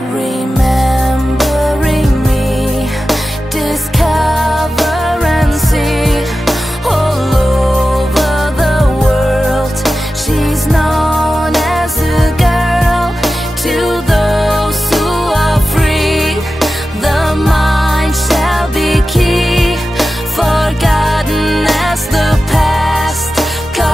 Remembering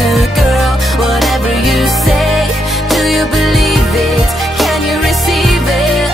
Girl, whatever you say. Do you believe it? Can you receive it?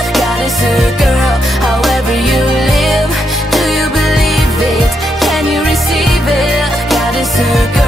Girl, however you live. Do you believe it? Can you receive it? God is a girl,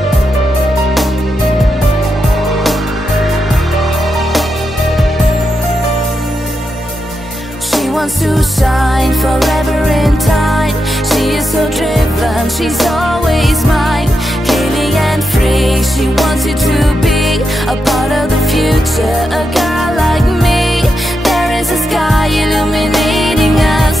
wants to shine forever in time. She is so driven, she's always mine. Killing and free, she wants you to be a part of the future. A girl like me, there is a sky illuminating us.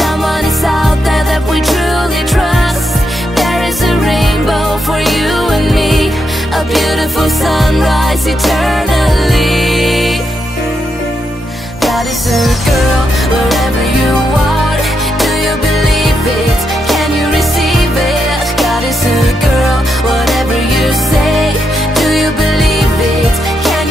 Someone is out there that we truly trust. There is a rainbow for you and me, a beautiful sunrise eternally.